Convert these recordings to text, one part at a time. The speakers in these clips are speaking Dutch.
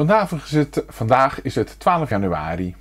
Vandaag is het, vandaag is het 12 januari.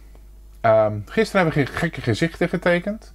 Ehm, gisteren hebben we gekke gezichten getekend.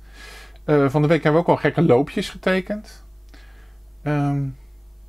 Uh, van de week hebben we ook al gekke loopjes getekend. Ehm,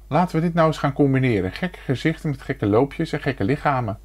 laten we dit nou eens gaan combineren. Gekke gezichten met gekke loopjes en gekke lichamen.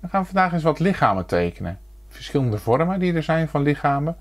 Dan gaan we vandaag eens wat lichamen tekenen. Verschillende vormen die er zijn van lichamen.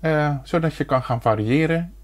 Uh, zodat je kan gaan variëren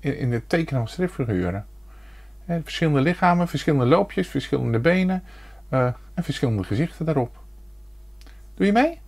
in, in het tekenen van stripfiguren. Uh, verschillende lichamen, verschillende loopjes, verschillende benen uh, en verschillende gezichten daarop. Doe je mee?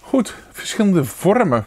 Goed, verschillende vormen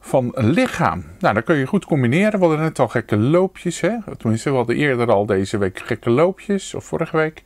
van een lichaam. Nou, dan kun je goed combineren. We hadden net al gekke loopjes. Hè? Tenminste, we hadden eerder al deze week gekke loopjes. Of vorige week.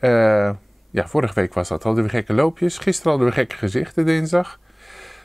Uh, ja, vorige week was dat. Hadden we gekke loopjes. Gisteren hadden we gekke gezichten dinsdag.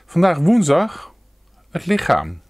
Vandaag woensdag het lichaam.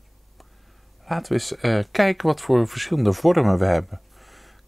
Laten we eens uh, kijken wat voor verschillende vormen we hebben.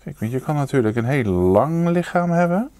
Kijk, want je kan natuurlijk een heel lang lichaam hebben.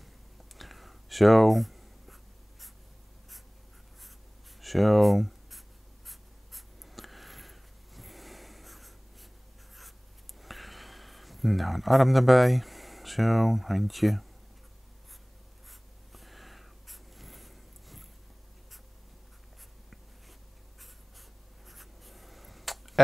Zo. Zo. Nou, een arm erbij. Zo, handje.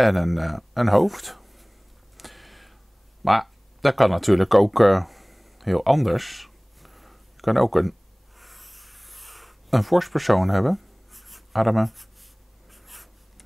En een, uh, een hoofd. Maar dat kan natuurlijk ook uh, heel anders. Je kan ook een, een vorstpersoon hebben. Armen.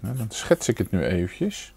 Dan schets ik het nu eventjes.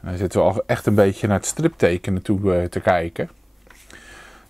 dan zitten we al echt een beetje naar het striptekenen toe uh, te kijken.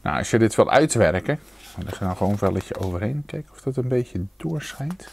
Nou, als je dit wil uitwerken, dan leg je nou gewoon een velletje overheen. Kijken of dat een beetje doorschijnt.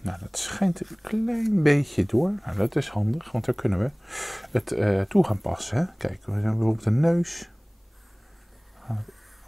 Nou, dat schijnt een klein beetje door. Nou, dat is handig, want daar kunnen we het uh, toe gaan passen. Hè? Kijk, we hebben bijvoorbeeld een neus.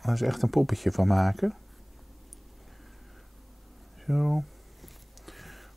Daar is echt een poppetje van maken. Zo.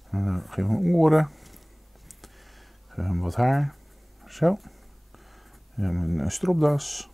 En dan geven we oren. Geven hem wat haar. Zo. En een stropdas.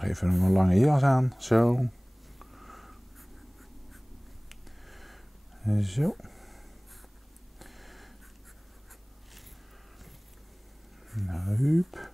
En dan geven we hem een lange jas aan. Zo. Zo. Nou, hup.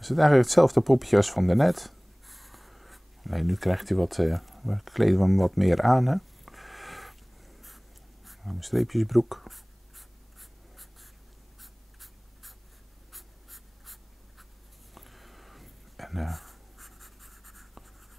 Is eigenlijk hetzelfde poppetje als van daarnet. Nee, nu krijgt hij wat, uh, kleden we hem wat meer aan. Hè? Een streepjesbroek. En uh,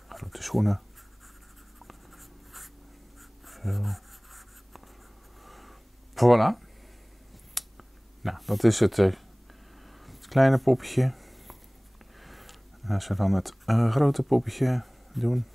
grote schoenen. Zo. Voilà. Nou, dat is het, uh, het kleine poppetje. En als we dan het uh, grote poppetje doen.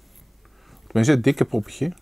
Tenminste, het dikke poppetje.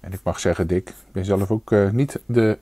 En ik mag zeggen dik. Ik ben zelf ook niet de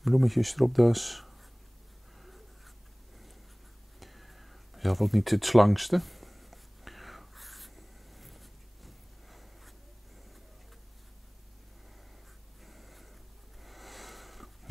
bloemetjes stropdas. Zelf ook niet het slangste.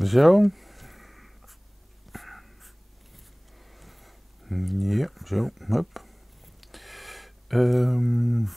Zo. Ja, zo, hup. Um,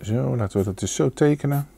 zo, laten we dat dus zo tekenen.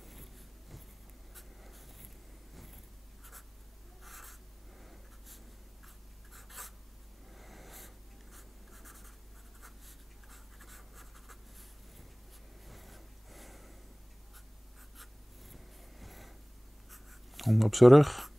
Op zijn rug.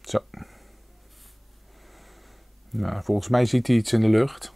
Zo. Nou, volgens mij ziet hij iets in de lucht.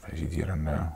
Hij ziet hier een. Uh...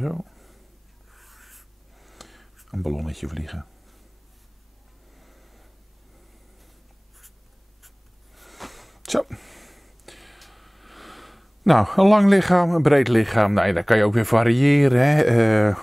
zo. Een ballonnetje vliegen. Zo. Nou, een lang lichaam, een breed lichaam. Nou, daar kan je ook weer variëren. Hè. Uh,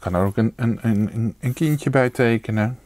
kan er ook een, een, een, een kindje bij tekenen.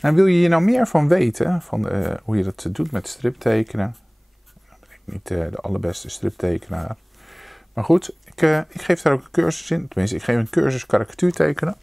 Nou, wil je hier nou meer van weten, van eh, hoe je dat doet met striptekenen? Nou ben ik niet uh, de allerbeste striptekenaar. Maar goed, ik, uh, ik, geef daar ook een cursus in. Tenminste, ik geef een cursus karikatuur tekenen.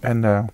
En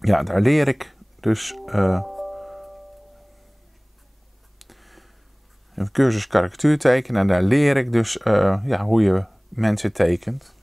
ja, daar leer ik dus een cursus karikatuur tekenen. En daar leer ik dus ja, hoe je mensen tekent.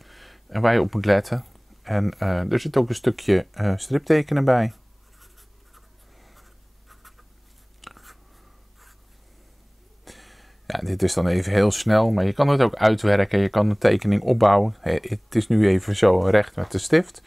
En waar je op moet letten. En uh, er zit ook een stukje uh, striptekenen bij. Ja, dit is dan even heel snel, maar je kan het ook uitwerken. Je kan een tekening opbouwen. Het is nu even zo recht met de stift.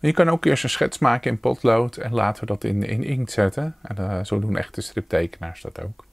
Maar je kan ook eerst een schets maken in potlood en later dat in, in inkt zetten. En uh, zo doen echte striptekenaars dat ook.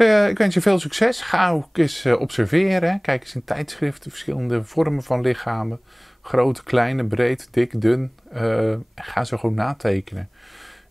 Uh, ik wens je veel succes. Ga ook eens uh, observeren. Kijk eens in tijdschriften, verschillende vormen van lichamen. Groot, kleine, breed, dik, dun. Uh, ga ze gewoon natekenen.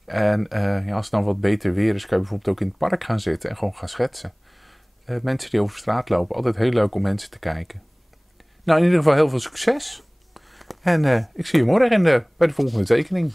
En ja, als het dan wat beter weer is, kan je bijvoorbeeld ook in het park gaan zitten en gewoon gaan schetsen. mensen die over straat lopen, altijd heel leuk om mensen te kijken. Nou, in ieder geval heel veel succes. En ik zie je morgen in de, bij de volgende tekening.